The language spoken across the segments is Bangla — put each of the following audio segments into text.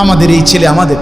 আমাদের এই ছেলে আমাদের।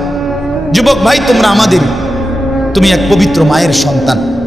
যুবক ভাই, তোমরা আমাদের। তুমি এক পবিত্র মায়ের সন্তান।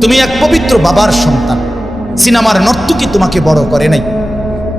তুমি এক পবিত্র বাবার সন্তান। সিনেমার নর্তকী তোমাকে বড় করে নাই।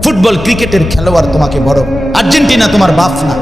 ফুটবল ক্রিকেটের খেলোয়াড় তোমাকে বড়। আর্জেন্টিনা তোমার বাপ না।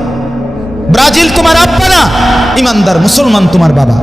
ব্রাজিল তোমার আব্বা না। ইমানদার মুসলমান তোমার বাবা।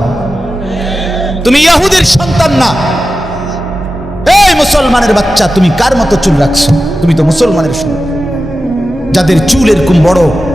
তুমি ইয়াহুদের সন্তান না। এই মুসলমানের বাচ্চা, তুমি কার মতো চুল রাখছো? তুমি তো মুসলমানের সন্তান। যাদের চুল এরকম বড়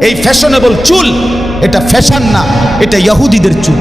এই ফ্যাশনেবল চুল, এটা ফ্যাশন না, এটা ইহুদিদের চুল,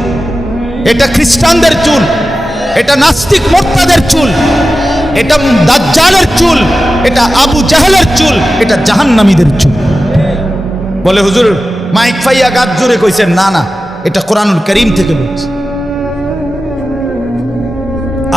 এটা খ্রিস্টানদের চুল, এটা নাস্তিক মোর্তাদের চুল, এটা দাজ্জালের চুল, এটা আবু জাহেলের চুল, এটা জাহান্নামীদের চুল। বলে হুজুর, মাইক ফাইয়া গাছ জুড়ে কইছেন, না না, এটা কোরআনুল করিম থেকে বলছে।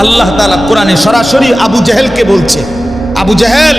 আল্লাহ তাআলা কোরআনে সরাসরি আবু জাহেলকে বলছে, আবু জাহেল,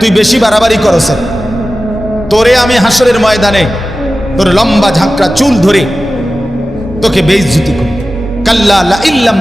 তুই বেশি বাড়াবাড়ি করছেন তোরে আমি হাসরের ময়দানে, তোর লম্বা ঝাঁকড়া চুল ধরে তোকে বেইজ্জতি করব। কাল্লা লা ইল্লাম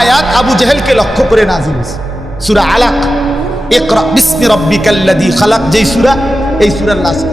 আয়াত আবু জাহেলকে লক্ষ্য করে নাজিল সূরা আলাক এই সূরার আছে।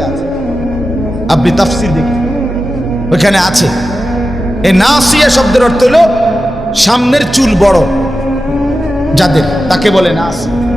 ওখানে আছে শব্দের অর্থ সামনের চুল বড়, যাদের, তাকে বলে নাসিয়া।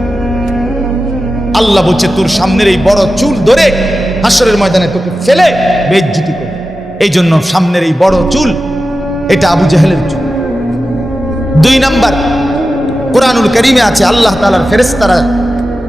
আল্লাহ বলছে, তোর সামনের এই বড় চুল ধরে হাসরের ময়দানে তোকে ফেলে বেজ্জুতি করে এই জন্য সামনের এই বড় চুল, এটা আবু জাহেলের চুল। দুই নাম্বার, কোরআনুল করিমে আছে, আল্লাহ তালার ফেরেস্তারা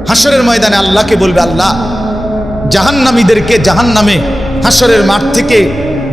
হাসরের ময়দানে আল্লাহকে বলবে, আল্লাহ, জাহান্নামীদেরকে জাহান্নামে, হাসরের মাঠ থেকে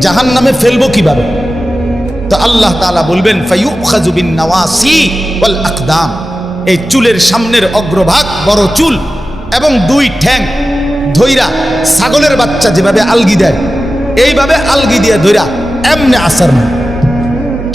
জাহান্নামে ফেলব কীভাবে? তো আল্লাহ তাআলা বলবেন, ফায়ুখাযু বিন নাওয়াসি ওয়াল আকদাম। এই চুলের সামনের অগ্রভাগ বড় চুল এবং দুই ঠ্যাং ধইরা ছাগলের বাচ্চা যেভাবে আলগি দেয়, এইভাবে আলগি দিয়ে ধইরা এমনে আসার না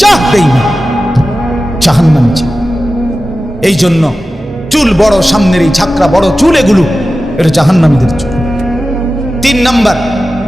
চাহ দেই না, জাহান্নাম চাই। এই জন্য চুল বড়, সামনের এই ঝাঁকড়া বড়, চুল এগুলো, এটা জাহান্নামীদের চুল তিন নাম্বার,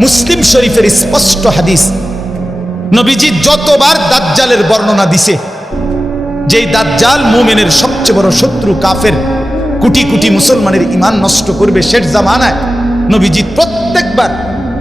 মুসলিম শরীফের স্পষ্ট হাদিস, নবীজি যতবার দাজ্জালের বর্ণনা দিছে, যেই দাজ্জাল মোমেনের সবচেয়ে বড় শত্রু কাফের কোটি কোটি মুসলমানের ইমান নষ্ট করবে শেষ জামানায়। নবীজি প্রত্যেকবার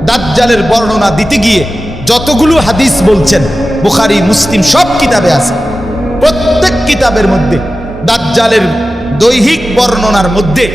দাজ্জালের বর্ণনা দিতে গিয়ে যতগুলো হাদিস বলছেন, বুখারি, মুসলিম সব কিতাবে আছে। প্রত্যেক কিতাবের মধ্যে দাজ্জালের দৈহিক বর্ণনার মধ্যে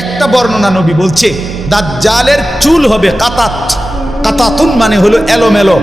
একটা বর্ণনা নবী বলছে, দাজ্জালের চুল হবে কাতাত। কাতাতুন মানে হলো এলোমেলো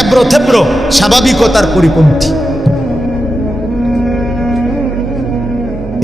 এব্রো থেব্রো স্বাভাবিকতার পরিপন্থী।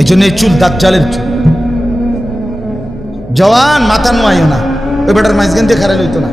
এই জন্য এই চুল দাজ্জালের চুল। জওয়ান, মাথা নোয়াইও না। ওই বেটার মাঝখান দিয়ে খারাপ হইতো না।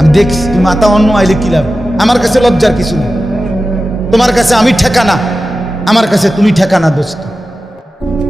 আমি দেখছি তুমি মাথা অন্য আইলে কি লাভ? আমার কাছে লজ্জার কিছু নেই। তোমার কাছে আমি ঠেকানা। আমার কাছে তুমি ঠেকানা, দোস্ত।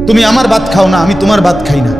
তুমি আমার ভাত খাও না, আমি তোমার ভাত খাই না।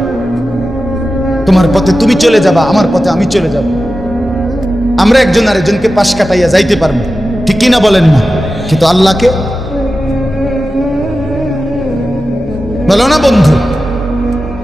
তোমার পথে তুমি চলে যাবা, আমার পথে আমি চলে যাব। আমরা একজন আরেকজনকে পাশ কাটাইয়া যাইতে পারব। ঠিক কিনা বলেন না? কিন্তু আল্লাহকে? বলো না, বন্ধু।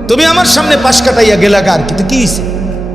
তুমি আমার সামনে পাশ কাটাইয়া গেলা গার কিন্তু কি?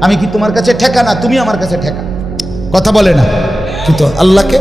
আমি কি তোমার কাছে ঠেকা না? তুমি আমার কাছে ঠেকা। কথা বলে না। কিন্তু আল্লাহকে?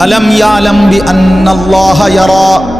আলম ইয়ালাম বি আন্নাল্লাহ ইয়ারা।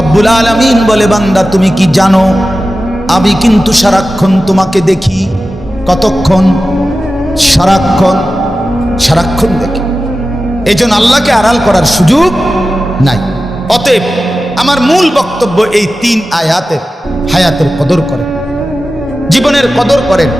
রব্বুল আলামিন বলে, বান্দা, তুমি কি জানো? আমি কিন্তু সারাক্ষণ তোমাকে দেখি। কতক্ষণ? সারাক্ষণ? সারাক্ষণ দেখি। এই জন্য আল্লাহকে আড়াল করার সুযোগ নাই। অতএব আমার মূল বক্তব্য এই তিন আয়াতের, হায়াতের কদর করেন। জীবনের কদর করেন।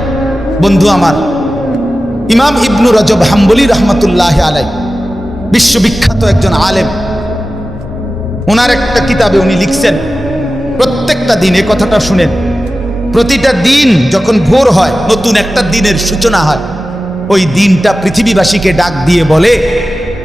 বন্ধু আমার, ইমাম ইবনু রজব হাম্বলি রহমতুল্লাহ আলাই বিশ্ববিখ্যাত একজন আলেম। ওনার একটা কিতাবে উনি লিখছেন, প্রত্যেকটা দিন এ কথাটা শুনেন, প্রতিটা দিন যখন ভোর হয়, নতুন একটা দিনের সূচনা হয়, ওই দিনটা পৃথিবীবাসীকে ডাক দিয়ে বলে,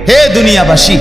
হে দুনিয়াবাসী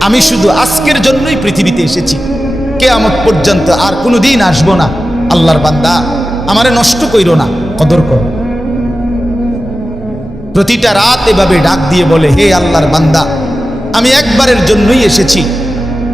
আমি শুধু আজকের জন্যই পৃথিবীতে এসেছি। কে কেয়ামত পর্যন্ত আর কোনো দিন আসব না। আল্লাহর বান্দা, আমারে নষ্ট কইরো না। কদর করো। প্রতিটা রাত এভাবে ডাক দিয়ে বলে, হে আল্লাহর বান্দা, আমি একবারের জন্যই এসেছি।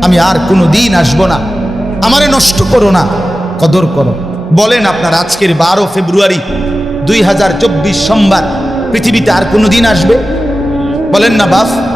আমি আর কোনো দিন আসব না। আমারে নষ্ট করো না। কদর করো। বলেন আপনার, আজকের বারো ফেব্রুয়ারি দুই হাজার চব্বিশ সোমবার পৃথিবীতে আর কোনো দিন আসবে? বলেন না, বাফ।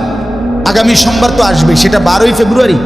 আগামী সোমবার তো আসবে, সেটা বারোই ফেব্রুয়ারি।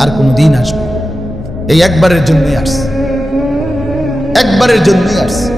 আর কোনো দিন আসবে। এই একবারের জন্যই আসছে। একবারের জন্যই আসছে।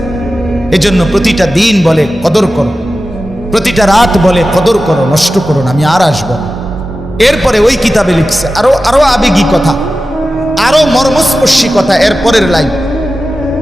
এজন্য প্রতিটা দিন বলে, কদর করো। প্রতিটা রাত বলে, কদর করো, নষ্ট করো না, আমি আর আসব। এরপরে ওই কিতাবে লিখছে, আরও আরও আবেগী কথা, আরও মর্মস্পর্শী কথা এর পরের লাইন।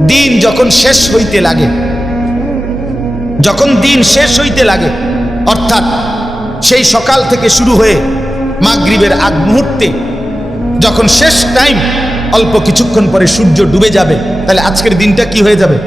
দিন যখন শেষ হইতে লাগে, যখন দিন শেষ হইতে লাগে, অর্থাৎ সেই সকাল থেকে শুরু হয়ে মাগরিবের আগ মুহূর্তে যখন শেষ টাইম অল্প কিছুক্ষণ পরে সূর্য ডুবে যাবে, তাহলে আজকের দিনটা কি হয়ে যাবে?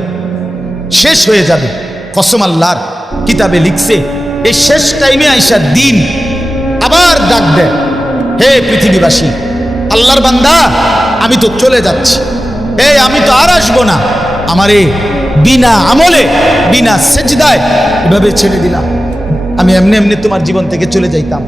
শেষ হয়ে যাবে। কসম আল্লাহর কিতাবে লিখছে, এই শেষ টাইমে আইসা দিন আবার ডাক দেয়, হে পৃথিবীবাসী, আল্লাহর বান্দা, আমি তো চলে যাচ্ছি। এই আমি তো আর আসব না। আমারে বিনা আমলে, বিনা সেজদায় এভাবে ছেড়ে দিলাম। আমি এমনি এমনি তোমার জীবন থেকে চলে যাইতাম।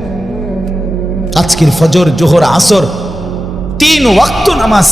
আজকের ফজর, জোহর, আসর, তিন ওয়াক্ত নামাজ,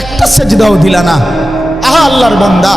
একটা সেজদাও দিলা না। আহা, আল্লাহর বান্দা,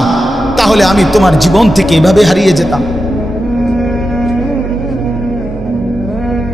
তাহলে আমি তোমার জীবন থেকে এভাবে হারিয়ে যেতাম।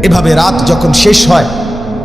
এভাবে রাত যখন শেষ হয়,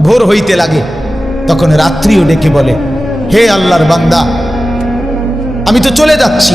ভোর হইতে লাগে, তখন রাত্রিও ডেকে বলে, হে আল্লাহর বান্দা, আমি তো চলে যাচ্ছি।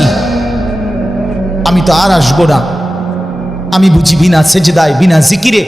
আমি তো আর আসব না। আমি বুঝি বিনা সেজদায়, বিনা জিকিরে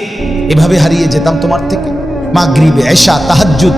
এভাবে হারিয়ে যেতাম তোমার থেকে। মাগরিবে, এশা, তাহাজ্জুদ,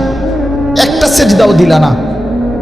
একটা সেজদাও দিলা না।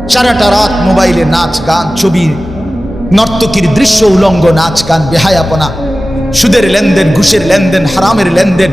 সারাটা রাত মোবাইলে নাচ, গান, ছবি, নর্তকীর দৃশ্য, উলঙ্গ নাচ, গান, বেহায়াপনা, সুদের লেনদেন, ঘুষের লেনদেন, হারামের লেনদেন,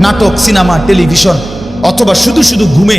নাটক, সিনেমা, টেলিভিশন, অথবা শুধু শুধু ঘুমে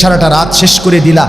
সারাটা রাত শেষ করে দিলা।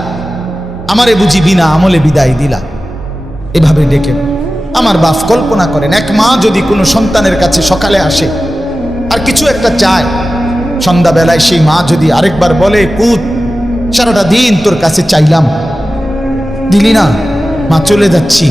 আমারে বুঝি বিনা আমলে বিদায় দিলা। এভাবে ডেকে আমার বাপ কল্পনা করেন, এক মা যদি কোনো সন্তানের কাছে সকালে আসে আর কিছু একটা চায়, সন্ধ্যাবেলায় সেই মা যদি আরেকবার বলে, পুত, সারাটা দিন তোর কাছে চাইলাম, দিলি না, মা চলে যাচ্ছি,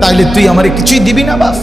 তাইলে তুই আমারে কিছুই দিবি না বাপ।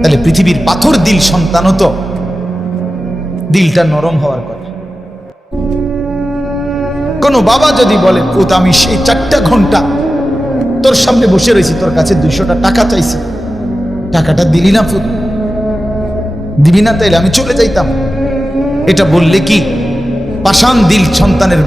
তাহলে পৃথিবীর পাথর দিল সন্তানও তো, দিলটা নরম হওয়ার কথা। কোনো বাবা যদি বলে, পুত, আমি সেই চারটা ঘণ্টা তোর সামনে বসে রয়েছি, তোর কাছে দুইশোটা টাকা চাইছি। টাকাটা দিলি না পুত দিবি না তাইলে আমি চলে যাইতাম। এটা বললে কি? পাষাণ দিল সন্তানের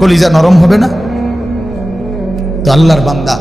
কলিজা নরম হবে না? তো আল্লাহর বান্দা,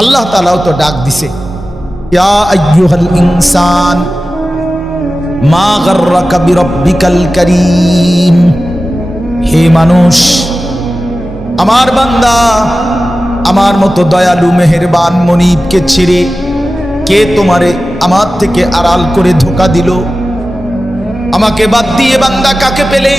আল্লাহ তালাও তো ডাক দিছে ইনসান কারীম। হে মানুষ, আমার বান্দা আমার মতো দয়ালু মেহেরবান মনিবকে ছেড়ে কে তোমারে আমার থেকে আড়াল করে ধোকা দিল? আমাকে বাদ দিয়ে বান্দা কাকে পেলে?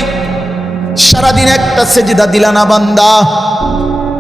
সারাদিন একটা সেজদা দিলা না বান্দা।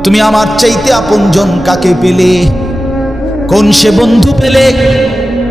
তুমি আমার চাইতে আপনজন কাকে পেলে? কোন সে বন্ধু পেলে?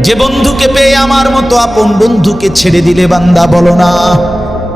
যে বন্ধুকে পেয়ে আমার মতো আপন বন্ধুকে ছেড়ে দিলে বান্দা বলো না।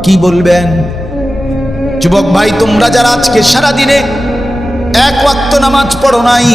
কি বলবেন? যুবক ভাই, তোমরা যারা আজকে সারাদিনে এক ওয়াক্ত নামাজ পড়ো নাই,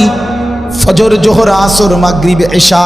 ফজর, জোহর, আসর, মাগরিব, এশা।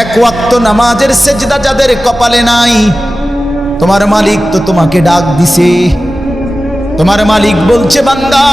এক ওয়াক্ত নামাজের সেজদা যাদের কপালে নাই, তোমার মালিক তো তোমাকে ডাক দিছে। তোমার মালিক বলছে, বান্দা,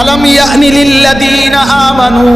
আলম ইয়ানি লিল্লাযীনা আমানু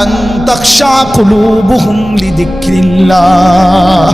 আন তাখশা কুলুবুহুম লিযিকরিল্লাহ।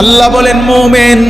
আল্লাহ বলেন, মুমিন,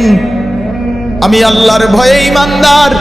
আমি আল্লাহর ভয়ে ইমানদার।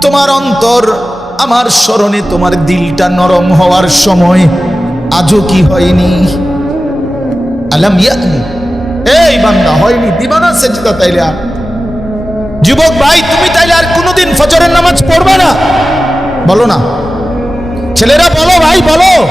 তোমার অন্তর, আমার স্মরণে তোমার দিলটা নরম হওয়ার সময় আজও কি হয়নি? আলাম এই বান্দা, হয়নি। দিবানা সেজদা তাইলে আর। যুবক ভাই, তুমি তাইলে আর কোনোদিন ফজরের নামাজ পড়বে না? বলো না। ছেলেরা, বলো ভাই, বলো।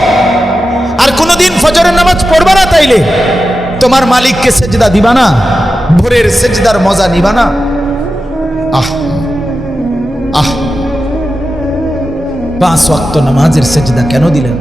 আর কোনোদিন ফজরের নামাজ পড়বে না তাইলে? তোমার মালিককে সেজদা দিবা না ভোরের সেজদার মজা নিবা না আহ। আহ। পাঁচ ওয়াক্ত নামাজের সেজদা কেন দিলেন?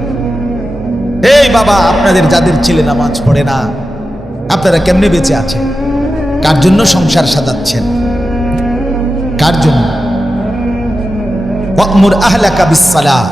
এই বাবা, আপনাদের যাদের ছেলে নামাজ পড়ে না, আপনারা কেমনে বেঁচে আছেন? কার জন্য সংসার সাজাচ্ছেন? কার জন্য? ওয়াকমুর আহলাকা বিসসালাহ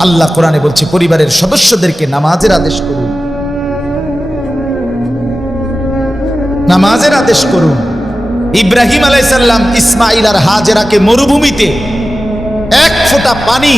আল্লাহ কোরআনে বলছে, পরিবারের সদস্যদেরকে নামাজের আদেশ করুন। নামাজের আদেশ করুন। ইব্রাহিম আলাইসাল্লাম ইসমাইল আর হাজেরাকে মরুভূমিতে এক ফোঁটা পানি,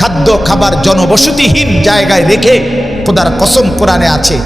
খাদ্য, খাবার, জনবসতিহীন জায়গায় রেখে খোদার কসম কোরআনে আছে।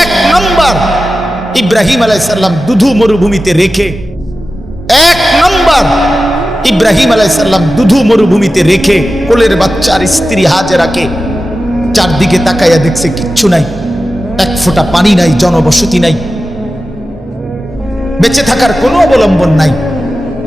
এক নম্বর ইব্রাহিম আলাইসাল্লাম দুধু মরুভূমিতে রেখে, এক নম্বর ইব্রাহিম আলাইসাল্লাম দুধু মরুভূমিতে রেখে কোলের বাচ্চার স্ত্রী হাজেরাকে চারদিকে তাকাইয়া দেখছে কিচ্ছু নাই। এক ফোঁটা পানি নাই, জনবসতি নাই। বেঁচে থাকার কোনো অবলম্বন নাই।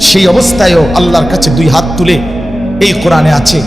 সেই অবস্থায়ও আল্লাহর কাছে দুই হাত তুলে এই কোরআনে আছে,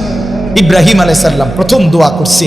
ইব্রাহিম আলাইসাল্লাম প্রথম দোয়া করছে,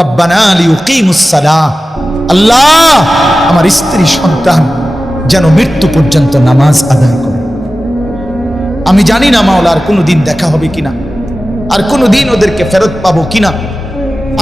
রব্বানা লিউকিমুসসালাহ আল্লাহ আমার স্ত্রী সন্তান যেন মৃত্যু পর্যন্ত নামাজ আদায় করে। আমি জানি না মাওলার কোনো দিন দেখা হবে কিনা, আর কোনো দিন ওদেরকে ফেরত পাবো কিনা,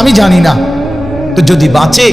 আমি জানি না। তো যদি বাঁচে,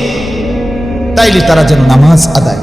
তাইলে তারা যেন নামাজ আদায়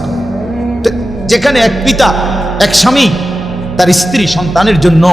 যেখানে এক পিতা, এক স্বামী, তার স্ত্রী সন্তানের জন্য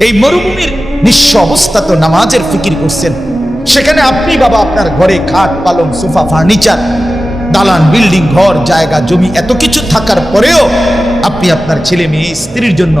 এই মরুভূমির নিঃস্ব অবস্থা তো নামাজের ফিকির করছেন। সেখানে আপনি বাবা আপনার ঘরে খাট, পালং, সোফা, ফার্নিচার, দালান, বিল্ডিং, ঘর, জায়গা, জমি, এত কিছু থাকার পরেও আপনি আপনার ছেলে মেয়ে, স্ত্রীর জন্য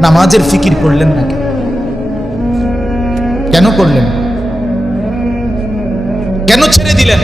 নামাজের ফিকির করলেন না কেন? কেন করলেন? কেন ছেড়ে দিলেন?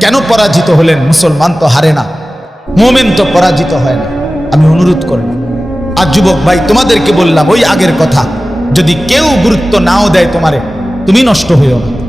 কেন পরাজিত হলেন? মুসলমান তো হারে না। মোমেন তো পরাজিত হয় না। আমি অনুরোধ করব। আর যুবক ভাই, তোমাদেরকে বললাম ওই আগের কথা। যদি কেউ গুরুত্ব নাও দেয় তোমারে, তুমি নষ্ট হইও না।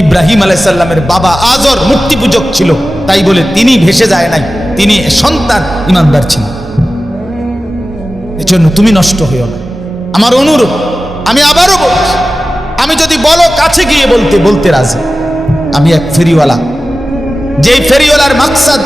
ইব্রাহিম আলাইসাল্লামের বাবা আজর মূর্তি পূজক ছিল। তাই বলে তিনি ভেসে যায় নাই, তিনি সন্তান, ইমানদার ছিলেন এজন্য তুমি নষ্ট হইও না। আমার অনুরোধ, আমি আবারও বলছি, আমি যদি বলো কাছে গিয়ে বলতে বলতে রাজি। আমি এক ফেরিওয়ালা। যেই ফেরিওয়ালার মাকসাদ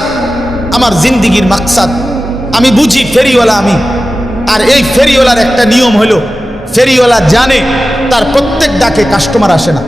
আমার জিন্দিগির মাকসাদ। আমি বুঝি ফেরিওয়ালা আমি। আর এই ফেরিওয়ালার একটা নিয়ম হলো, ফেরিওয়ালা জানে, তার প্রত্যেক ডাকে কাস্টমার আসে না।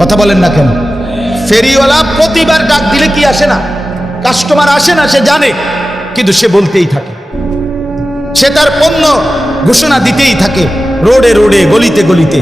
কথা বলেন না কেন? ফেরিওয়ালা প্রতিবার ডাক দিলে কি আসে না? কাস্টমার আসে না, সে জানে, কিন্তু সে বলতেই থাকে। সে তার পণ্য ঘোষণা দিতেই থাকে, রোডে রোডে, গলিতে গলিতে।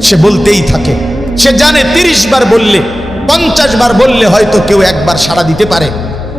সে বলতেই থাকে। সে জানে তিরিশ বার বললে, পঞ্চাশ বার বললে হয়তো কেউ একবার সাড়া দিতে পারে।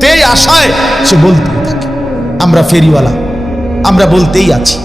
তেই আশায় সে বলতেই থাকে, আমরা ফেরিওয়ালা, আমরা বলতেই আছি,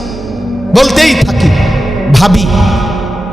বলতেই থাকি, ভাবি,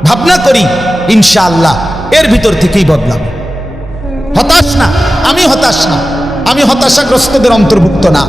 ভাবনা করি, ইনশাআল্লাহ, এর ভিতর থেকেই বদলাম হতাশ না, আমি হতাশ না, আমি হতাশাগ্রস্তদের অন্তর্ভুক্ত না,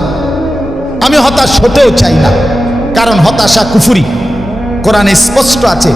আমি হতাশ হতেও চাই না, কারণ হতাশা কুফুরি। কোরআনে স্পষ্ট আছে,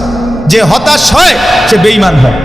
যে হতাশ হয়, সে বেইমান হয়।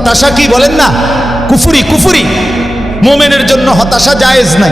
হতাশা কি বলেন না? কুফুরি কুফুরি। মোমেনের জন্য হতাশা জায়েজ নাই।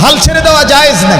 হাল ছেড়ে দেওয়া জায়েজ নাই।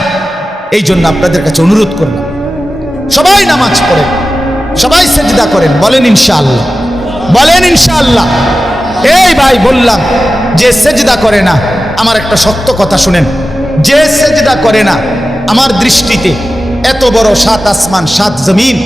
এই জন্য আপনাদের কাছে অনুরোধ করলাম। সবাই নামাজ পড়েন। সবাই সেজদা করেন। বলেন ইনশাআল্লাহ। বলেন ইনশাআল্লাহ। এই ভাই, বললাম, যে সেজদা করে না, আমার একটা সত্য কথা শুনেন। যে সেজদা করে না, আমার দৃষ্টিতে এত বড় সাত আসমান, সাত জমিন,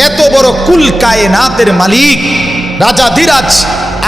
এত বড় কুল কায়নাতের মালিক রাজা ধীরাজ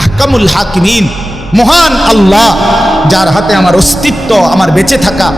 আহকামুল হাকিমিন, মহান আল্লাহ, যার হাতে আমার অস্তিত্ব, আমার বেঁচে থাকা,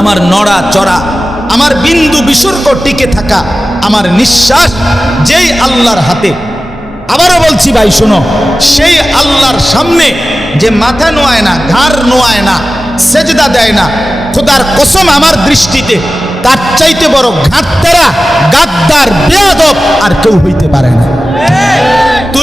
আমার নড়া চড়া, আমার বিন্দু বিসর্গ টিকে থাকা, আমার নিঃশ্বাস যেই আল্লাহর হাতে। আবারও বলছি ভাই, শোনো, সেই আল্লাহর সামনে যে মাথা নোয়ায় না, ঘাড় নোয়ায় না, সেজদা দেয় না, খোদার কসম আমার দৃষ্টিতে, তার চাইতে বড় ঘাটতারা, গাদ্দার, বেয়াদব আর কেউ হইতে পারে না।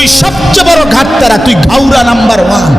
তুই সবচেয়ে বড় ঘাটতারা, তুই ঘাউরা নাম্বার ওয়ান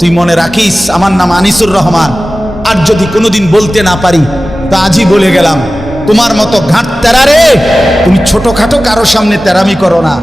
তুই মনে রাখিস, আমার নাম আনিসুর রহমান। আর যদি কোনোদিন বলতে না পারি, তা আজই বলে গেলাম, তোমার মতো ঘাট তেরা রে, তুমি ছোটখাটো কারও সামনে তেরামি করো না।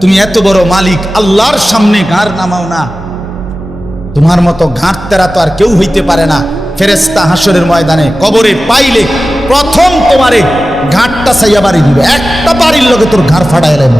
তুমি এত বড় মালিক, আল্লাহর সামনে গাঁর নামাও না। তোমার মতো ঘাট তেরা তো আর কেউ হইতে পারে না। ফেরেস্তা হাসরের ময়দানে, কবরে পাইলে প্রথম তোমারে ঘাটটা সাইয়া বাড়ি দিবে। একটা বাড়ির লোকে তোর ঘাড় ফাটাই এলেন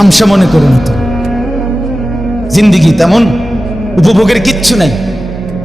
তামসা মনে করো না তো জিন্দিগি তেমন উপভোগের কিচ্ছু নাই।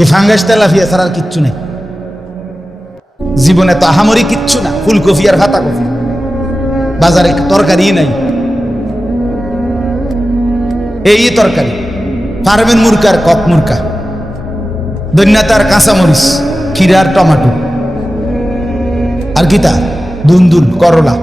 এ ফাঙ্গাস তেলাফিয়া ছাড়ার কিচ্ছু নাই। জীবনে তো আহামরি কিচ্ছু না, ফুলকপি আর হাতা কফি বাজারে তরকারি নাই। এই তরকারি, ফার্মের মুরকার কক মুরকা দৈন্যাতার কাঁচামরিচ ক্ষীরার টমাটো। আর কি তা? করলা,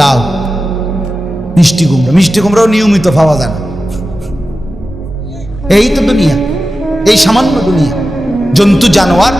লাউ। মিষ্টি কুমড়া। মিষ্টি কুমড়াও নিয়মিত পাওয়া যায় না। এই তো দুনিয়া। এই সামান্য দুনিয়া। জন্তু, জানোয়ার,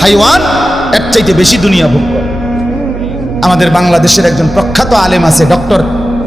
হাইওয়ান, এর চাইতে বেশি দুনিয়া ভোগ আমাদের বাংলাদেশের একজন প্রখ্যাত আলেম আছে, ডক্টর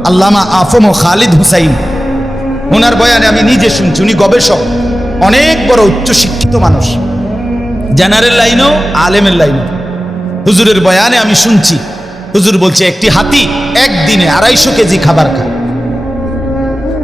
আল্লামা আফম খালিদ হুসাইন। ওনার বয়ানে আমি নিজে শুনছি, উনি গবেষক, অনেক বড় উচ্চ শিক্ষিত মানুষ। জেনারেল লাইনও, আলেমের লাইনও। হুজুরের বয়ানে আমি শুনছি হুজুর বলছে, একটি হাতি একদিনে আড়াইশো কেজি খাবার খায়।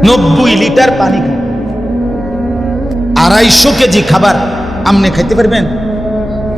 নব্বই লিটার পানি খায়। আড়াইশো কেজি খাবার আপনি খাইতে পারবেন?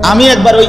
আমি একবার ওই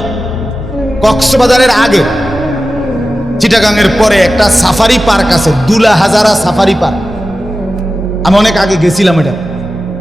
কক্সবাজারের আগে চিটাগাংয়ের পরে একটা সাফারি পার্ক আছে দুলা হাজারা সাফারি পার্ক। আমি অনেক আগে গেছিলাম এটা।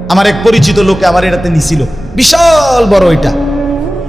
আমার এক পরিচিত লোকে আমার এটাতে নিছিল। বিশাল বড় ওইটা।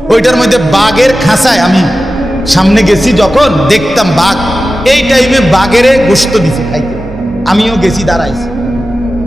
ওইটার মধ্যে বাঘের খাঁচায় আমি সামনে গেছি যখন দেখতাম বাঘ। এই টাইমে বাঘের গোস্ত দিছে খাইতে। আমিও গেছি দাঁড়াইছি।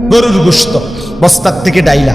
গরুর গোস্ত বস্তার থেকে ডাইলা।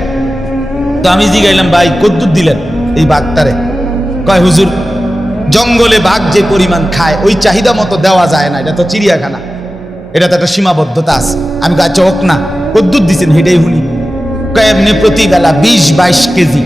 তো আমি জিগাইলাম, ভাই, কদ্দুর দিলেন এই বাঘটারে? কয়, হুজুর, জঙ্গলে বাঘ যে পরিমাণ খায়, ওই চাহিদা মতো দেওয়া যায় না। এটা তো চিড়িয়াখানা। এটা তো একটা সীমাবদ্ধতা আছে। আমি কাছে হোক না। কদ্দুর দিছেন হেডেই হুনি কয়, এমনি প্রতি বেলা বিশ বাইশ কেজি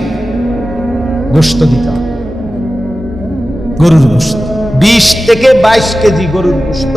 গোস্ত দিতে গরুর গোস্ত বিশ থেকে বাইশ কেজি গরুর গোস্ত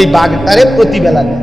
এই বাঘটারে প্রতি বেলা দেয়।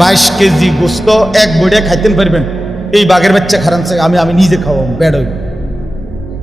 বাইশ কেজি গোস্ত এক বইটা খাইতেন পারবেন। এই বাঘের বাচ্চা খারান আমি আমি নিজে খাওয়াবো বেড হইব।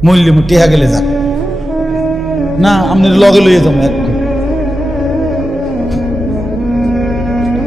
মূল্য টিহা গেলে যাক। না আপনি লগে লইয়ে যাব এক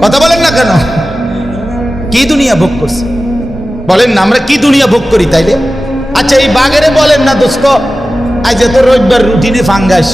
কথা বলেন না কেন? কি দুনিয়া ভোগ করছে? বলেন না, আমরা কি দুনিয়া ভোগ করি তাইলে? আচ্ছা এই বাঘেরে বলেন না দোস্ত, আজ এত রোববার রুটিনে ফাঙ্গাস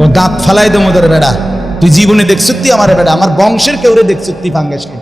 ও দাঁত ফালাই দে মোদের বেড়া। তুই জীবনে দেখছ তুই আমার বেড়া, আমার বংশের কেউ দেখছ তুই ফাঙ্গাসকে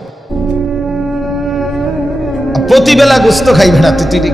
প্রতিবেলা গোস্ত খাই বেড়া, তুই তুই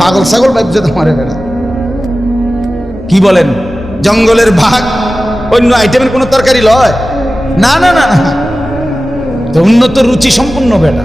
পাগল ছাগল বাজ্য তোমার বেড়া। কি বলেন? জঙ্গলের ভাগ অন্য আইটেমের কোনো তরকারি লয়? না না না না তো উন্নত রুচি সম্পূর্ণ বেড়া।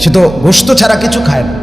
সে তো গোস্ত ছাড়া কিছু খায় না।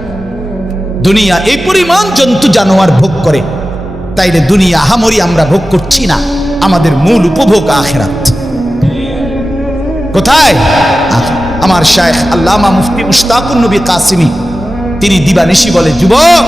দুনিয়া এই পরিমাণ জন্তু জানোয়ার ভোগ করে। তাইলে দুনিয়া আহামরি আমরা ভোগ করছি না। আমাদের মূল উপভোগ আখেরাত। কোথায়? আমার শায়েখ আল্লামা মুফতি মুশতাকুন নবী কাসিমি। তিনি দিবানিশি বলে, যুবক,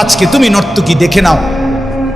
আজকে তুমি নর্তকী দেখে নাও।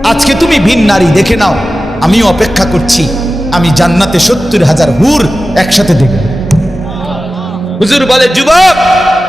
আজকে তুমি ভিন নারী দেখে নাও। আমিও অপেক্ষা করছি। আমি জান্নাতে সত্তর হাজার হুর একসাথে দেখব। হুজুর বলে, যুবক,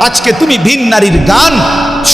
আজকে তুমি ভিন নারীর গান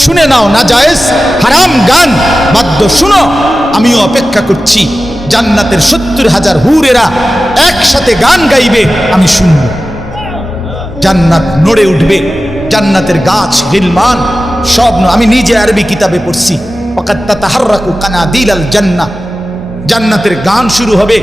শুনে নাও না জায়েজ, হারাম গান। বাদ্য শুনো, আমিও অপেক্ষা করছি। জান্নাতের সত্তর হাজার হুরেরা একসাথে গান গাইবে, আমি শুনব। জান্নাত নড়ে উঠবে, জান্নাতের গাছ গিলমান সব আমি নিজে আরবি কিতাবে পড়ছি। ওকাত্তা তাহাররাকু কানা দিলাল জান্না জান্নাতের গান শুরু হবে,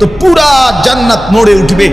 তো পুরা জান্নাত নড়ে উঠবে।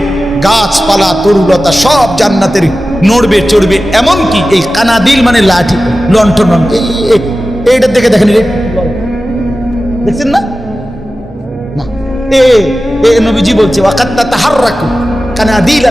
গাছপালা, তরুলতা সব জান্নাতের নড়বে, চড়বে। এমন কি এই কানাদিল মানে লাঠি, লণ্ঠন এই, এই- এইটার দেখে দেখেন দেখছেন না? এ কানাদিল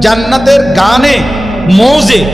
জান্নাতের গানে মৌজে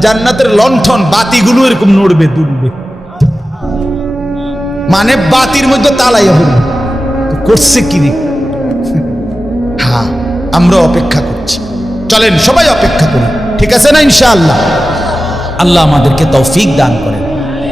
জান্নাতের লণ্ঠন, বাতিগুলো এরকম নড়বে মানে বাতির মধ্যে তালাই হবে করছে কি রে? হ্যাঁ। আমরা অপেক্ষা করছি। চলেন, সবাই অপেক্ষা করি ঠিক আছে না, ইনশাআল্লাহ? আল্লাহ আল্লাহ আমাদেরকে তৌফিক দান করেন,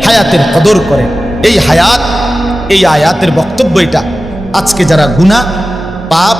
হায়াতের কদর করেন। এই হায়াত, এই আয়াতের বক্তব্য এটা। আজকে যারা গুনাহ, পাপ,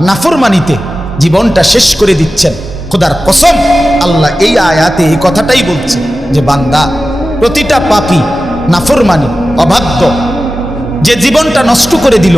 নাফরমানিতে জীবনটা শেষ করে দিচ্ছেন, খোদার কসম, আল্লাহ এই আয়াতে এই কথাটাই বলছে যে, বান্দা, প্রতিটা পাপী নাফরমানি, অবাধ্য। যে জীবনটা নষ্ট করে দিল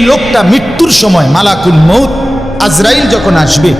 এই লোকটা মৃত্যুর সময় মালাকুল মৌত আজরাইল যখন আসবে,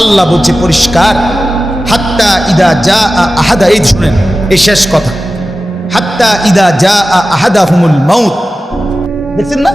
আল্লাহ বলছে, পরিষ্কার। হাত্তা ইদা যা আহাদা, এই শুনেন, এই শেষ কথা। হাত্তা ইদা যা আহাদা হুমুল মৌত দেখছেন না?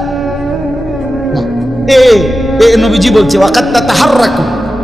এ নবীজি বলছে ওয়াকাত্তা তাহার রাখু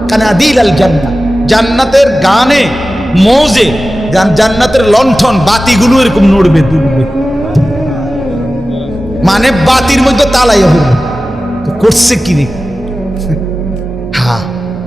কানাদিল আল জান্না জান্নাতের গানে মৌজে জান্নাতের লণ্ঠন, বাতিগুলো এরকম নড়বে, দুলবে। মানে বাতির মধ্যে তালাই তো করছে কি রে? হ্যাঁ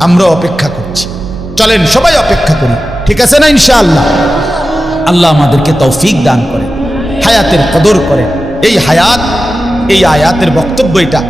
আমরা অপেক্ষা করছি। চলেন, সবাই অপেক্ষা করি। ঠিক আছে না, ইনশাআল্লাহ? আল্লাহ আল্লাহ আমাদেরকে তৌফিক দান করেন, হায়াতের কদর করেন। এই হায়াত, এই আয়াতের বক্তব্য এটা।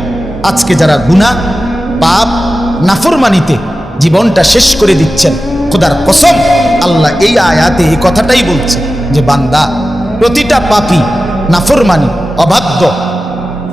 আজকে যারা গুনাহ, পাপ, নাফরমানিতে জীবনটা শেষ করে দিচ্ছেন, খোদার কসম, আল্লাহ এই আয়াতে এই কথাটাই বলছে যে, বান্দা, প্রতিটা পাপী নাফরমানি। অবাধ্য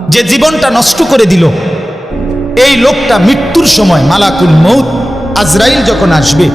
যে জীবনটা নষ্ট করে দিল। এই লোকটা মৃত্যুর সময় মালাকুল মৌত আজরাইল যখন আসবে,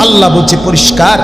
আল্লাহ বলছে, পরিষ্কার।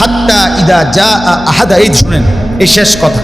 হাত্তা ইদা যা আহাদা। এই শুনেন, এই শেষ কথা।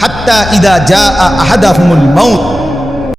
হাত্তা ইদা যা আহাদা হুমুল মৌত